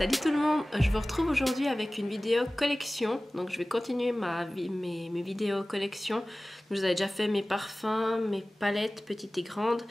Salut tout le monde, je vous retrouve aujourd'hui avec une vidéo collection. Donc je vais continuer ma, mes, mes vidéos collection. Je vous avais déjà fait mes parfums, mes palettes petites et grandes.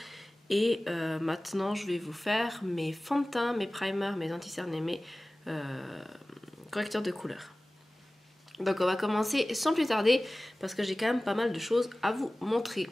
Et euh, maintenant je vais vous faire mes fonds de teint, mes primers, mes anti-cernes et mes euh, correcteurs de couleur. Donc on va commencer sans plus tarder parce que j'ai quand même pas mal de choses à vous montrer.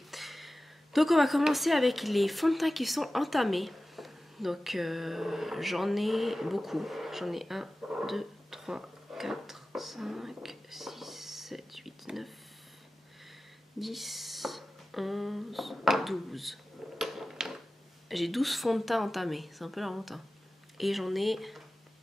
Donc on va commencer avec les fonds de teint qui sont entamés. Donc euh, j'en ai beaucoup. J'en ai 1, 2, 3, 4, 5, 6, 7, 8, 9, 10, 11, 12. J'ai 12 fonds de teint entamés. C'est un peu la honte. Hein. Et j'en ai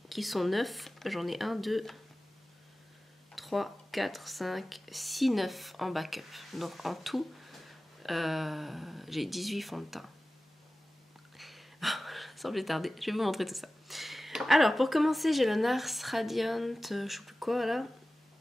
qui sont 9. J'en ai 1, 2, 3, 4, 5, 6, 9 en backup. Donc en tout, euh, j'ai 18 fonds de teint sans plus tarder, je vais vous montrer tout ça. Alors, pour commencer, j'ai le Nars Radiant, euh, je sais plus quoi là.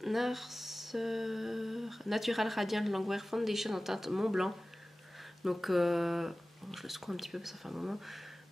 Nars euh, Natural Radiant Longwear Foundation en teinte Mont Blanc. Donc, euh, je le secoue un petit peu, ça fait un moment.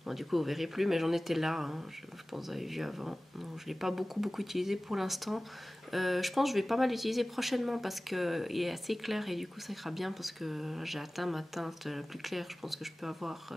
Bon, du coup, vous verrez plus, mais j'en étais là. Hein. Je, pense que vous avez vu avant. Non, je ne l'ai pas beaucoup, beaucoup utilisé pour l'instant. je pense que je vais pas mal l'utiliser prochainement parce qu'il est assez clair et du coup, ça ira bien parce que j'ai atteint ma teinte la plus claire. Je pense que je peux avoir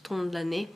tout au long de l'année.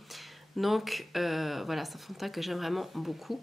Donc euh, voilà, c'est un fond de teint que j'aime vraiment beaucoup.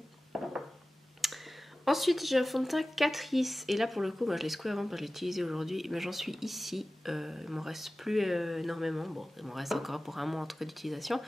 Ensuite, j'ai un fond de teint Catrice. Et là, pour le coup, moi, je l'ai secoué avant parce que je l'ai utilisé aujourd'hui. Mais j'en suis ici. Euh, il m'en reste plus euh, énormément. Bon, il m'en reste encore pour un mois en tout cas d'utilisation.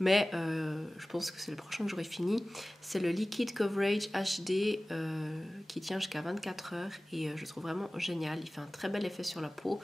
Mais je pense que c'est le prochain que j'aurai fini. C'est le Liquid Coverage HD qui tient jusqu'à 24 heures. Et je trouve vraiment génial. Il fait un très bel effet sur la peau.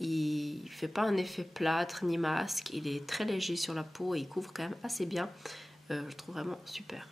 Il ne fait pas un effet plâtre ni masque, il est très léger sur la peau et il couvre quand même assez bien. Euh, je trouve vraiment super.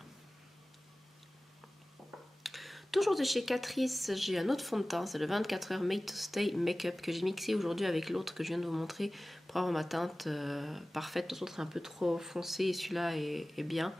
Toujours de chez Catrice, j'ai un autre fond de teint, c'est le 24 heures Made to Stay Makeup que j'ai mixé aujourd'hui avec l'autre que je viens de vous montrer pour avoir ma teinte euh, parfaite. L'autre est un peu trop foncé et celui-là est, est, bien.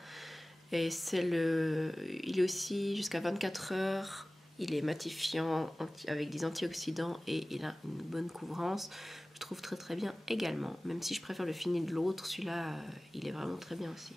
Et c'est le, il est aussi jusqu'à 24 heures il est matifiant avec des antioxydants et il a une bonne couvrance. Je trouve très très bien également. Même si je préfère le fini de l'autre, celui-là, euh, il est vraiment très bien aussi.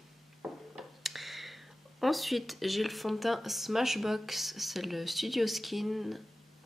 Ensuite, j'ai le fond de teint Smashbox. C'est le Studio Skin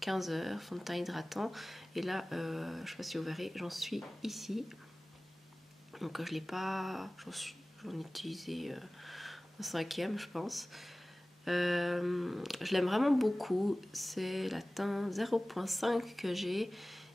15h, fond de teint hydratant. Et là, euh, je ne sais pas si vous verrez, j'en suis ici. Donc je ne l'ai pas... J'en ai utilisé euh, un cinquième, je pense. Euh, je l'aime vraiment beaucoup. C'est la teinte 0.5 que j'ai.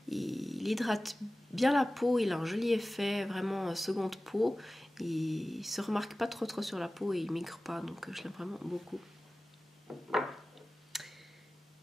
Il hydrate bien la peau, il a un joli effet, vraiment seconde peau. Il se remarque pas trop trop sur la peau et il migre pas, donc je l'aime vraiment beaucoup.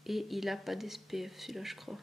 Et il a pas d'SPF celui-là, je crois.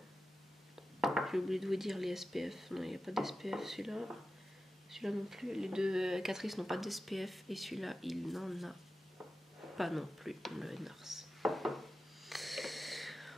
J'ai oublié de vous dire les SPF. Non, il n'y a pas d'SPF celui-là. Celui-là non plus. Les deux Catrice n'ont pas d'SPF et celui-là, il n'en a pas non plus, le Nars.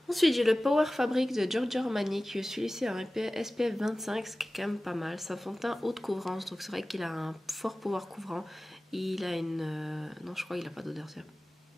Ensuite, j'ai le Power Fabric de Giorgio Armani qui celui-ci a un SPF 25, ce qui est quand même pas mal. C'est un fond de teint haute couvrance, donc c'est vrai qu'il a un fort pouvoir couvrant. Il a une... Euh, non, je crois qu'il n'a pas d'odeur, tiens.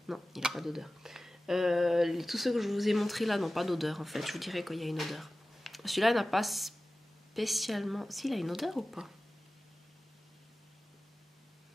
Non, il n'a pas d'odeur. Euh, tous ceux que je vous ai montrés là n'ont pas d'odeur en fait. Je vous dirais qu'il y a une odeur. Celui-là n'a pas spécialement... S'il a une odeur ou pas?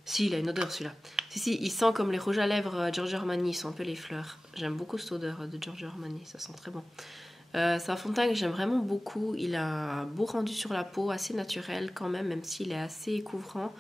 Si, il a une odeur celui-là. Si, si, il sent comme les rouges à lèvres euh, Giorgio Armani, ils sont un peu les fleurs. J'aime beaucoup cette odeur de Giorgio Armani, ça sent très bon. Euh, c'est un fond de teint que j'aime vraiment beaucoup. Il a un beau rendu sur la peau, assez naturel quand même, même s'il est assez couvrant.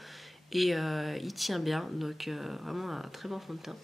Et euh, il tient bien, donc vraiment un très bon fond de teint.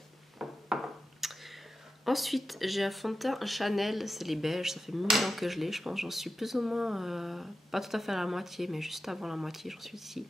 Ensuite, j'ai un fond de teint Chanel, c'est les beiges, ça fait mille ans que je l'ai, je pense. J'en suis plus ou moins, pas tout à fait à la moitié, mais juste avant la moitié, j'en suis ici.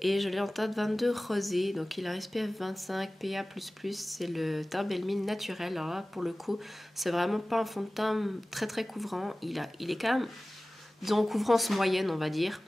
Et je l'ai en teinte 22 rosé, donc il a SPF 25, PA++, c'est le teint Belmine naturel. Alors là, pour le coup, c'est vraiment pas un fond de teint très très couvrant. Il, a, il est quand même, disons, couvrance moyenne, on va dire.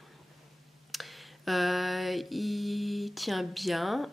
Euh, il tient bien,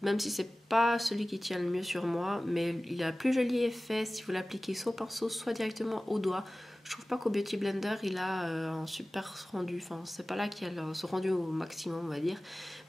même si c'est pas celui qui tient le mieux sur moi, mais il a plus joli effet si vous l'appliquez soit au pinceau, soit directement au doigt. Je trouve pas qu'au Beauty Blender, il a euh, un super rendu. Enfin, c'est pas là qu'il a ce rendu au maximum, on va dire.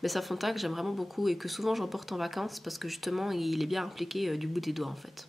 Mais un fond que j'aime vraiment beaucoup et que souvent j'emporte en vacances parce que justement, il est bien appliqué euh, du bout des doigts en fait.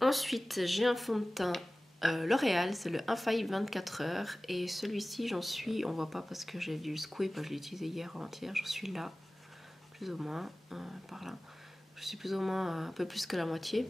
Ensuite, j'ai un fond de teint euh, L'Oréal, c'est le Infaillible 24 heures. Et celui-ci, j'en suis, on voit pas parce que j'ai du squib, je l'ai utilisé hier entière, j'en suis là. plus ou moins par là. Je suis plus ou moins un peu plus que la moitié.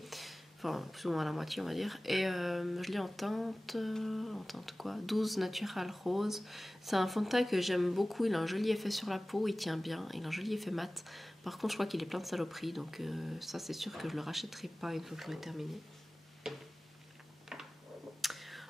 Enfin, plus ou moins la moitié, on va dire. Et je l'ai en teinte, en teinte quoi? 12 Natural Rose. C'est un fond de teint que j'aime beaucoup. Il a un joli effet sur la peau, il tient bien. Il a un joli effet mat. Par contre, je crois qu'il est plein de saloperies. Donc ça, c'est sûr que je le rachèterai pas une fois que j'aurai terminé.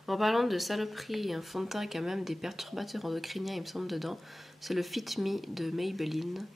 En parlant de saloperie, un fond de teint qui a même des perturbateurs endocriniens, il me semble, dedans, c'est le Fit Me de Maybelline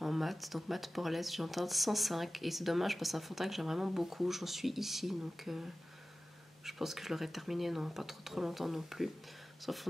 en mat, donc mat poreless, j'en teinte 105 et c'est dommage parce que c'est un teint que j'aime vraiment beaucoup, j'en suis ici donc euh, je pense que je l'aurai terminé dans pas trop trop longtemps non plus.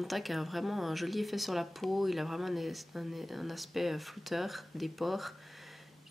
Teint qui a vraiment un joli effet sur la peau, il a vraiment un, aspect euh, flouteur des pores.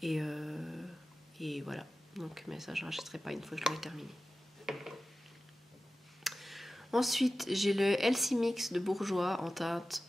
Et, euh, et voilà, donc mais ça je rachèterai pas une fois que je l'aurai terminé. Ensuite, j'ai le LC Mix de Bourgeois en teinte,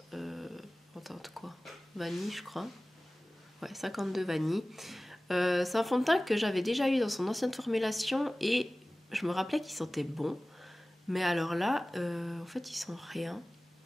en teinte quoi? Vanille, je crois. Ouais, 52 vanille. Euh, c'est un fond de teint que j'avais déjà eu dans son ancienne formulation et je me rappelais qu'il sentait bon. Mais alors là, euh, en fait, il sent rien.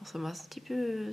Ça m'a un petit peu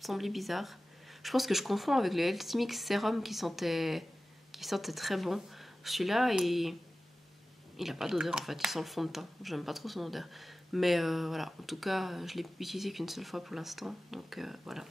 semblé bizarre. Je pense que je confonds avec le LC Mix Serum qui sentait, qui sentait très bon. Celui-là, et il n'a pas d'odeur en fait, il sent le fond de teint. J'aime pas trop son odeur. Mais euh, voilà, en tout cas, je l'ai utilisé qu'une seule fois pour l'instant. Donc euh, voilà.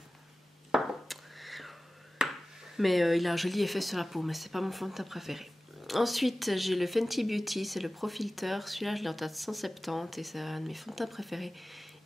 Mais euh, il a un joli effet sur la peau, mais c'est pas mon fond de teint préféré. Ensuite, j'ai le Fenty Beauty, c'est le Pro Filter. Celui-là, je l'ai en teinte 170 et c'est un de mes fonds de teint préférés.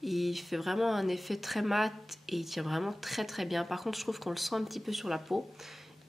Il fait vraiment un effet très mat et il tient vraiment très très bien. Par contre, je trouve qu'on le sent un petit peu sur la peau.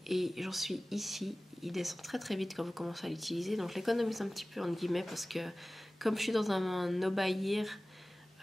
Et j'en suis ici. Il descend très très vite quand vous commencez à l'utiliser. Donc je l'économise un petit peu en guillemets parce que comme je suis dans un no buy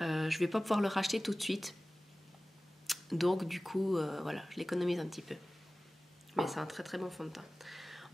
euh, je vais pas pouvoir le racheter tout de suite. Donc du coup, euh, voilà, je l'économise un petit peu. Mais c'est un très très bon fond de teint.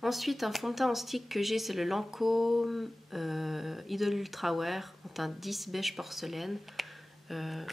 Ensuite, un fond de teint en stick que j'ai, c'est le Lancôme euh, Idol Ultra Wear en teint 10 beige porcelaine. Euh,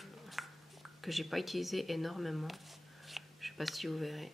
que j'ai pas utilisé énormément. Je sais pas si vous verrez.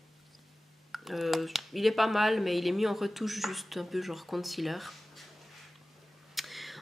il est pas mal, mais il est mis en retouche juste un peu genre concealer.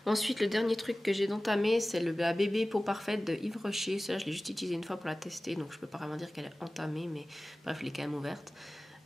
Ensuite, le dernier truc que j'ai entamé, c'est le bébé peau parfaite de Yves Rocher. Ça, je l'ai juste utilisé une fois pour la tester, donc je peux pas vraiment dire qu'elle est entamée, mais bref, elle est quand même ouverte.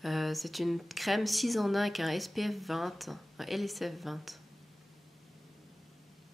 Euh, c'est une crème 6 en 1 avec un SPF 20, un LSF 20.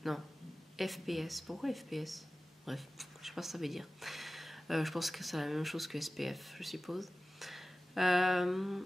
Non, FPS. Pourquoi FPS Bref, je sais pas ce que ça veut dire. Euh, je pense que c'est la même chose que SPF, je suppose. Euh,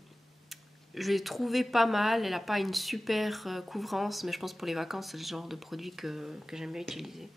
je l'ai trouvé pas mal. Elle n'a pas une super couvrance, mais je pense pour les vacances, c'est le genre de produit que, j'aime bien utiliser.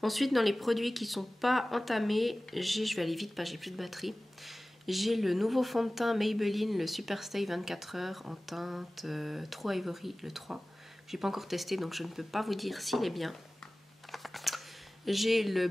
Ensuite, dans les produits qui sont pas entamés, je vais aller vite parce que j'ai plus de batterie. J'ai le nouveau fond de teint Maybelline, le Superstay 24 heures en teinte euh, True Ivory, le 3. Je n'ai pas encore testé, donc je ne peux pas vous dire s'il est bien. J'ai le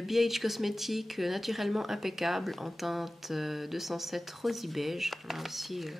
BH Cosmétique euh, naturellement impeccable en teinte 207 euh, rosy beige. Là aussi, euh,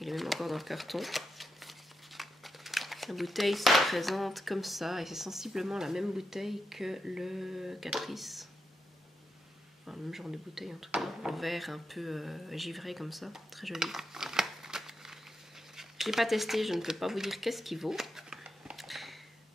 il est même encore dans le carton. La bouteille se présente comme ça et c'est sensiblement la même bouteille que le Catrice. Même genre de bouteille en tout cas, en verre un peu givré comme ça, très joli. Je n'ai pas testé, je ne peux pas vous dire qu'est-ce qu'il vaut.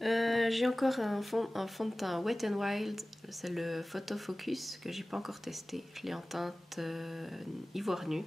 Euh, j'ai encore un fond, un de teint Wet n Wild, c'est le Photo Focus que j'ai pas encore testé. Je l'ai en teinte euh, ivoire nu.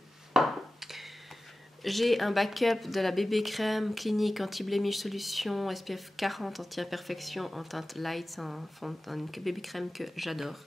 J'ai un backup de la bébé crème clinique anti-blémiche solution SPF 40 anti-imperfection en teinte light. C'est un, une bébé crème que j'adore.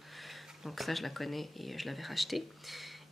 Donc ça je la connais et je l'avais racheté.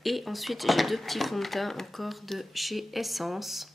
Et ensuite j'ai deux petits fonds de teint encore de chez Essence.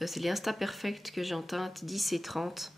Euh, c'est les Insta Perfect que j'ai en teinte 10 et 30.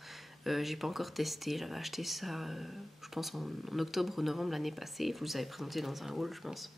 Euh, j'ai pas encore testé, j'avais acheté ça, euh, je pense, en, octobre ou novembre l'année passée. Vous les avez présenté dans un haul, je pense.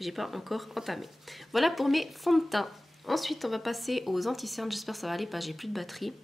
J'ai pas encore entamé. Voilà pour mes fonds de teint. Ensuite, on va passer aux anti-cernes. J'espère que ça va aller parce que j'ai plus de batterie.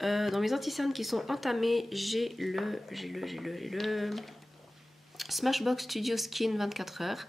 dans mes anti-cernes qui sont entamés, j'ai le, j'ai le, j'ai le, j'ai le Smashbox Studio Skin 24 heures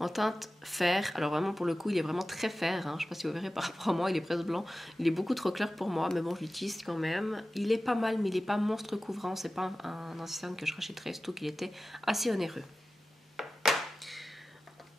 en teinte fer. Alors vraiment pour le coup il est vraiment très fer. Hein. Je ne sais pas si vous verrez par rapport à moi, il est presque blanc. Il est beaucoup trop clair pour moi, mais bon je l'utilise quand même. Il est pas mal mais il n'est pas monstre couvrant. C'est pas un, ancien que je rachèterais, surtout qu'il était assez onéreux.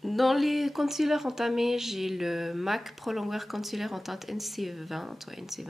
Dans les concealers entamés, j'ai le MAC Pro Longwear Concealer en teinte NC20. NC20.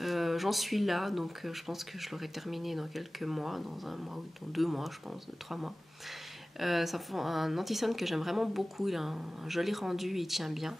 Euh, j'en suis là, donc euh, je pense que je l'aurai terminé dans quelques mois, dans un mois ou dans deux mois, je pense, trois mois. Euh, ça fait un anti-cerne que j'aime vraiment beaucoup. Il a un, joli rendu, il tient bien.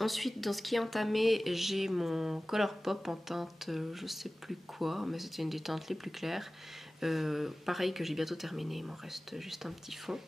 Ensuite, dans ce qui est entamé, j'ai mon Color Pop en teinte, euh, je sais plus quoi, mais c'était une des teintes les plus claires. Euh, pareil que j'ai bientôt terminé, il m'en reste juste un petit fond.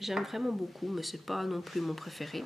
J'aime vraiment beaucoup, mais c'est pas non plus mon préféré.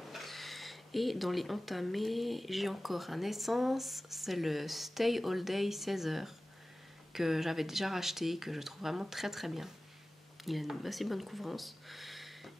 Et dans les entamés, j'ai encore un essence, c'est le Stay All Day 16 heures que j'avais déjà racheté, que je trouve vraiment très très bien. Il a une assez bonne couvrance.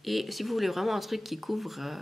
Et si vous voulez vraiment un truc qui couvre, euh,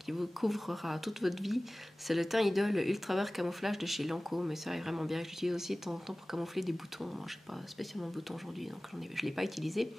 qui vous couvrira toute votre vie, c'est le teint Idol Ultra Vert Camouflage de chez Lanco. Mais ça est vraiment bien. J'utilise aussi de temps en temps pour camoufler des boutons. Moi, je n'ai pas spécialement de boutons aujourd'hui, donc je ne l'ai pas utilisé.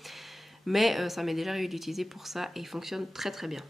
Mais euh, ça m'est déjà réussi d'utiliser pour ça et il fonctionne très très bien.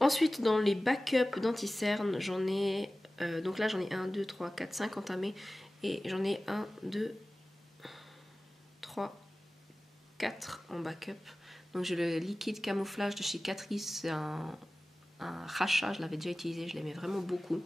Ensuite, dans les backups d'anti-cerne, j'en ai. Euh, donc là, j'en ai 1, 2, 3, 4, 5 entamés. Et j'en ai 1, 2, 3, 4 en backup. Donc j'ai le liquide camouflage de chez Catrice, c'est un, un rachat, je l'avais déjà utilisé, je l'aimais vraiment beaucoup.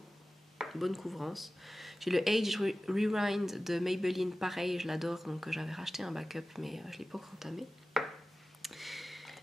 Bonne couvrance. J'ai le Age Rewind de Maybelline, pareil, je l'adore, donc euh, j'avais racheté un backup, mais euh, je ne l'ai pas encore entamé.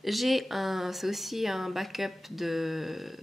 J'ai un, c'est aussi un backup de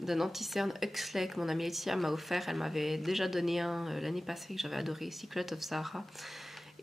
d'un anti-cerne Huxley que mon amie Laetitia m'a offert. Elle m'avait déjà donné un euh, l'année passée que j'avais adoré, Secret of Sahara.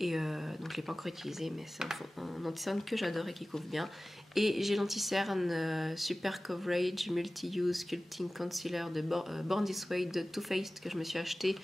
Euh, donc je l'ai pas encore utilisé, mais c'est un, anti-cerne que j'adore et qui couvre bien. Et j'ai l'anti-cerne euh, Super Coverage Multi-Use Sculpting Concealer de Born This Way de Too Faced que je me suis acheté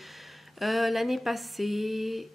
l'année passée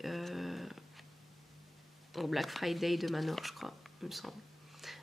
au Black Friday de Manor, je crois, il me semble,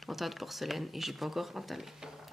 en teinte porcelaine. Et j'ai pas encore entamé.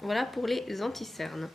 Voilà pour les anti-cernes.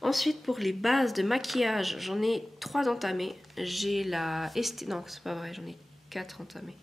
Ensuite, pour les bases de maquillage, j'en ai trois entamées. J'ai la Estée... Non, c'est pas vrai, j'en ai quatre entamées.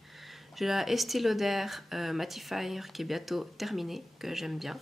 J'ai la Estée Lauder euh, Mattifier qui est bientôt terminée, que j'aime bien.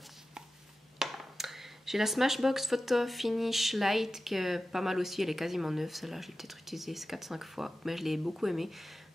J'ai la Smashbox Photo Finish Light qui est pas mal aussi, elle est quasiment neuve. Celle-là, je l'ai peut-être utilisée 4-5 fois, mais je l'ai beaucoup aimée.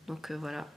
Donc euh, voilà,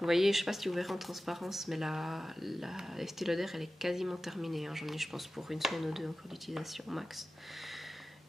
vous voyez, je sais pas si vous verrez en transparence, mais la, la Estée Lauder, elle est quasiment terminée. Hein. J'en ai, je pense, pour une semaine ou deux encore d'utilisation max.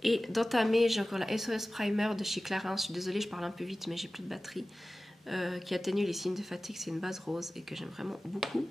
Et d'entamer, j'ai encore la SOS Primer de chez Clarins. Je suis désolée, je parle un peu vite, mais j'ai plus de batterie. Euh, qui atténue les signes de fatigue. C'est une base rose et que j'aime vraiment beaucoup.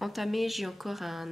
Entamé, j'ai encore un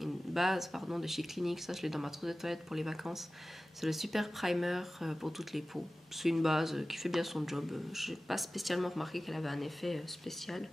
une base pardon, de chez Clinique. Ça, je l'ai dans ma trousse de toilette pour les vacances. C'est le Super Primer euh, pour toutes les peaux. C'est une base euh, qui fait bien son job. Je n'ai pas spécialement remarqué qu'elle avait un effet spécial.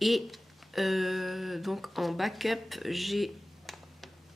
Et donc en backup, j'ai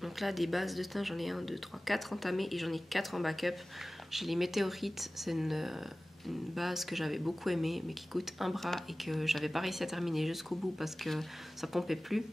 donc là des bases de teint. J'en ai 1, 2, 3, 4 entamées et j'en ai 4 en backup. J'ai les météorites. C'est une, base que j'avais beaucoup aimée mais qui coûte un bras et que j'avais pas réussi à terminer jusqu'au bout parce que ça pompait plus.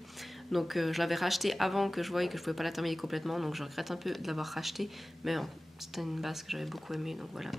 Donc euh, je l'avais racheté avant que je voyais que je pouvais pas la terminer complètement, donc je regrette un peu de l'avoir racheté, mais c'était une base que j'avais beaucoup aimée, donc voilà.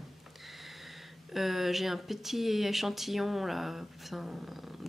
Euh, j'ai un petit échantillon là,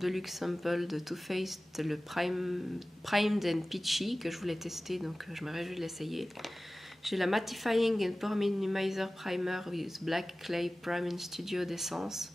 de luxe sample de Too Faced, le Prime, Primed and Peachy que je voulais tester, donc euh, je me réjouis de l'essayer. J'ai la Mattifying and Pore Minimizer Primer with Black Clay Prime Studio d'essence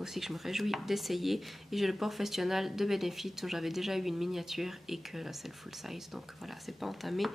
aussi que je me réjouis d'essayer. Et j'ai le professionnel de Benefit dont j'avais déjà eu une miniature et que là c'est le full size. Donc voilà, c'est pas entamé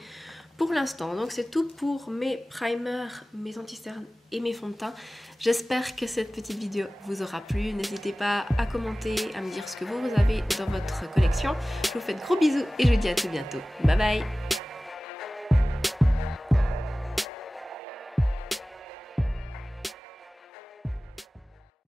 pour l'instant. Donc c'est tout pour mes primers, mes anti-cernes et mes fonds de teint. J'espère que cette petite vidéo vous aura plu. N'hésitez pas à commenter, à me dire ce que vous, vous avez dans votre collection. Je vous fais de gros bisous et je vous dis à tout bientôt. Bye bye